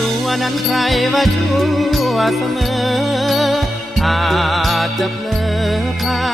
ตัวนั้นใครว่าชั่วเสมอ อาจจะเพลอพลา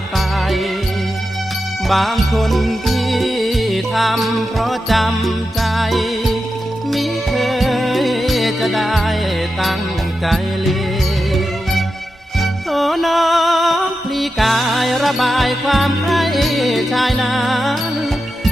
ดไป บางคนที่ทำเพราะจำใจ มิเคยจะได้ตั้งใจเลวโอ้น้องพลีกายระบายความใคร่ชายนั้น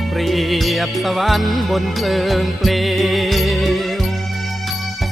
เปรียบสวรรค์บนเพลิงเปลว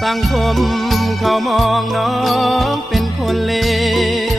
สังคมเขามองน้องเป็นคนเล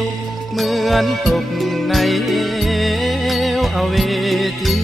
ว เหมือนตกในเหวอเวจี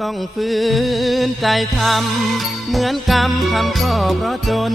ต้องฝืนใจทำเหมือนกรรมทำก็เพราะจน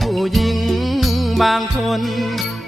ผู้หญิงบางคน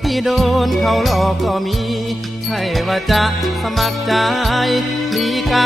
ที่โดนเขาหลอกก็มี ใช่ว่าจะสมัครใจหลีกา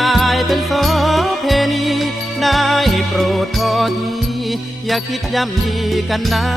อทีอย่าคิดย่ำยีกันนั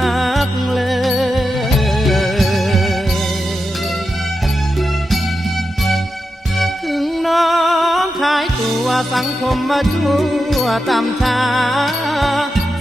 กเลยถึงน้องขายตัวสังคมมาชั่วตำช้า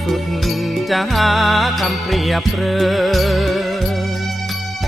สุดจะหาคำเปรียบเปรย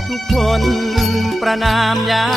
ทุกคนประนามยา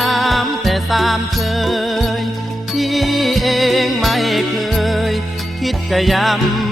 มแต่สามเชยที่เองไม่เคย คิดจะย้ำ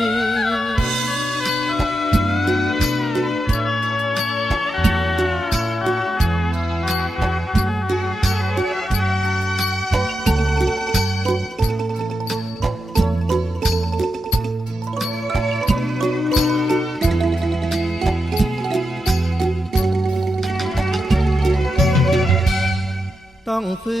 ต้องฝื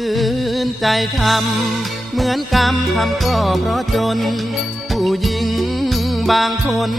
นใจทำเหมือนกรรมทำก็เพราะจน ผู้หญิงบางคน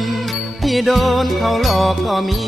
ที่โดนเขาหลอกก็มี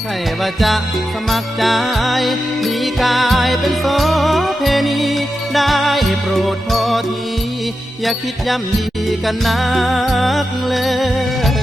ใช่ว่าจะสมัครใจหลีกายเป็นโสเพณีได้โปรดพอที อย่าคิดย่ำยีกันนักเลย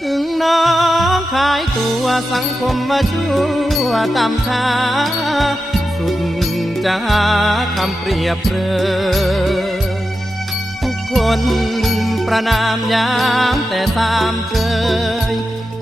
ถึงน้อง ขายตัวสังคมมาชั่วตำชาสุดจะหาคำเปรียบเรือทุกคนประนามยามแต่ตามเคย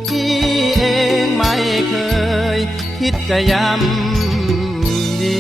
ที่เองไม่เคย คิดจะย้ำดี